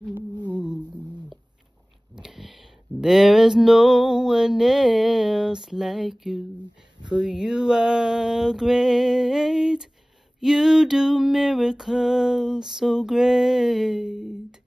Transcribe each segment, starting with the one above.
There is no one else like you, for you are great. You do miracles so great.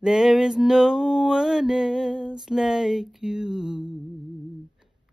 There is no one else like you.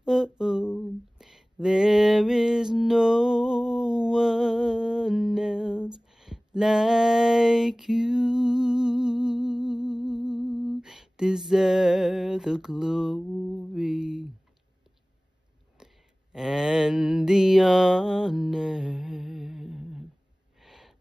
Oh, oh. There is no one else like you. Deserve the glory and the honor.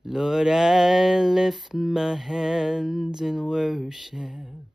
Lord, I lift my hands in worship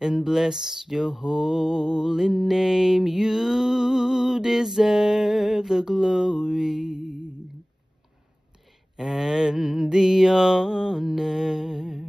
and bless your holy name. You deserve the glory and the honor.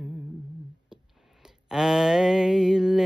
I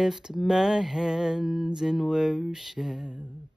lift my hands in worship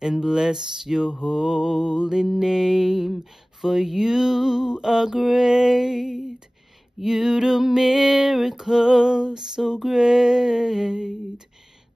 and bless your holy name, for you are great. You do miracles so great.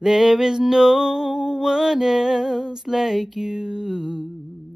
There is no one else like you.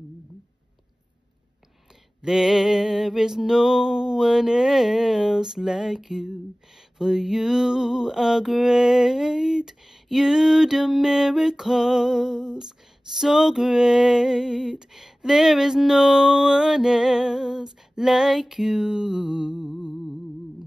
There is no one else like you, for you are great. You do miracles so great. There is no one else like you.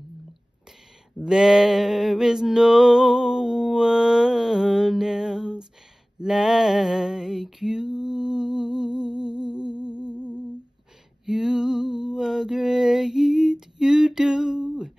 There is no one else like you. Great, you do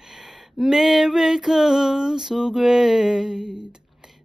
miracles so great.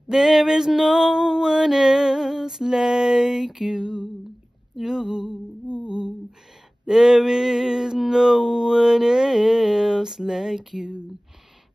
There is no one else like you. you. There is no one else like you.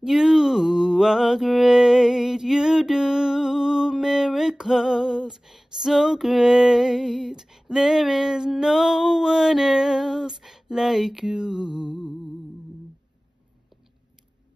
You are great. You do miracles so great. There is no one else like you.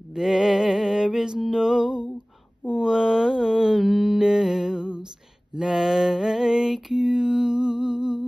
There is no one else like you.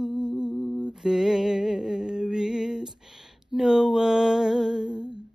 There is no one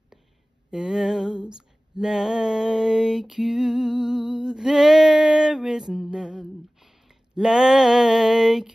else like you. There is none like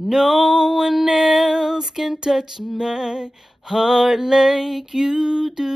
No one else can touch my heart like you do.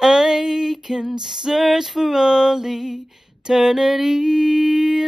I can search for all eternity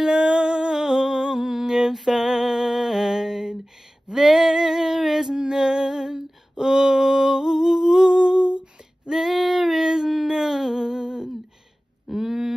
long and find there is none. Oh, there is none. Mm-hmm.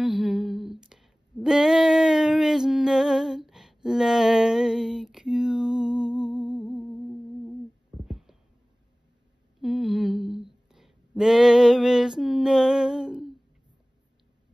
There is none.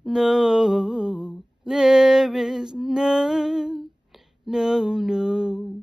No, there is none. No, no,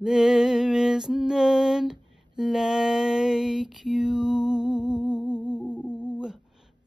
there is none like you.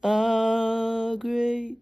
Are great.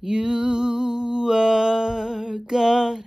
You are God.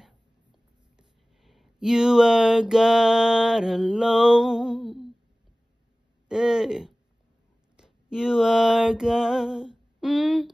You are God alone. Hey. You are God. Mm.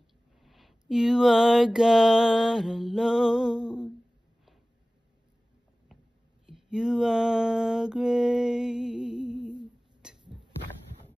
You are God alone. You are great.